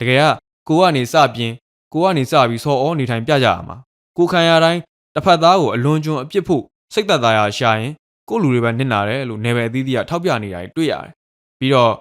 တကယ်ကကိုကနေစပြင်းကိုကနေစပြီးစော်ဩနေထိုင်ပြကြရမှာကိုခံရတိုင်းတစ်ဖက်သားကိုအလွန်ကျွံအပြစ်ဖို့စိတ်သက်သာရာရှာရင်ကိုလူတွေပဲနစ်နာတယ်လို့နေပယ်အသီးသီးကထောက်ပြနေတာတွေတွေ့ရတယ်ပြီးတော့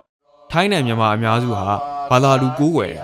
ထိုင်းနဲ့မြန်မာအများစုဟာဘာသာလူကိုးကွယ်တယ်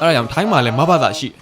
အဲ့ဒါကြောင့်ထိုင်းမှာလည်းမဘသာရှိတယ်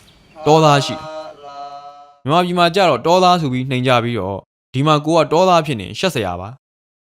တောသားရှိတယ်မြန်မာပြည်မှာကြတော့တောသားဆိုပြီးနှိမ်ကြပြီးတော့ဒီမှာကိုကတောသားဖြစ်နေရှက်စရာပါ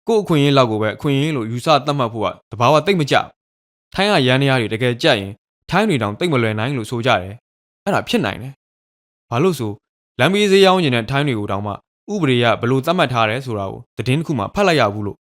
ကို့အခွင့်အရေးလောက်ကိုပဲအခွင့်အရေးလို့ယူဆသတ်မှတ်ဖို့ကတဘာဝတိတ်မကြဘူး ထိုင်းကရန်နေရတွေတကယ်ကြက်ရင်ထိုင်းတွေတောင်တိတ်မလွယ်နိုင်လို့ဆိုကြတယ်အဲ့ဒါဖြစ်နိုင်တယ်ဘာလို့ဆိုလမ်းဘေးဈေးရောင်းကျင်တဲ့ထိုင်းတွေကိုတောင်မှဥပဒေကဘလို့သတ်မှတ်ထားတယ်ဆိုတာကိုသတင်းတစ်ခုမှဖတ်လိုက်ရဘူးလို့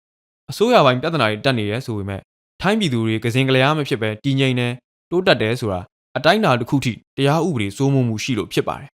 အစိုးရပိုင်းပြဿနာတွေတက်နေရဲဆိုပေမဲ့ထိုင်းပြည်သူတွေကစင်ကလျားမဖြစ်ပဲတည်ငြိမ်တယ်တိုးတက်တယ်ဆိုတာအတိုင်းအတာတစ်ခုထိတရားဥပဒေစိုးမိုးမှုရှိလို့ဖြစ်ပါတယ်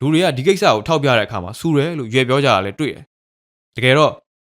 လူတွေကဒီကိစ္စကိုထောက်ပြတဲ့အခါမှာစူတယ်လို့ရွေပြောကြတာလည်းတွေ့တယ်တကယ်တော့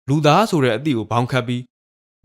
လူသားဆိုတဲ့အသည့်ကိုဘောင်ခတ်ပြီး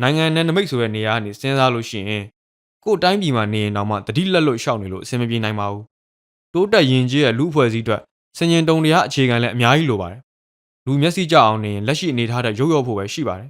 နိုင်ငံနဲ့နမိတ်ဆိုတဲ့နေရာကနေစဉ်းစားလို့ရှိရင်ကိုယ်တိုင်းပြည်မှာနေရင်တော့မှတတိလက်လွတ်ရှောက်နေလို့အဆင်မပြေနိုင်ပါဘူးတိုးတက်ရင်ကြီးရဲ့လူအဖွဲ့အစည်းအတွက်စင်ရင်တုံတရားအခြေခံလည်းအများကြီးလိုပါတယ်လူမျက်စိကြအောင်နေရင်လက်ရှိအနေထားတဲ့ရုပ်ရောဖို့ပဲရှိပါတယ်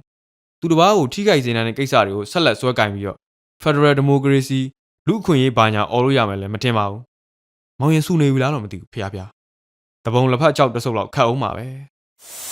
သူတစ်ပါးကိုထိခိုက်စေနိုင်တဲ့ကိစ္စတွေကိုဆက်လက်ဆွဲကင်ပြီးတော့ Federal Democracy လူအခွင့်အရေးဘာညာអော်လို့ရမယ်လည်းမထင်ပါဘူး။မောင်ရင်စုနေပြီလားတော့မသိဘူးဖះဖះ။တပုံလက်ဖက်ကြောက်တစ်စုပ်လောက်ခတ်အောင်ပါပဲ။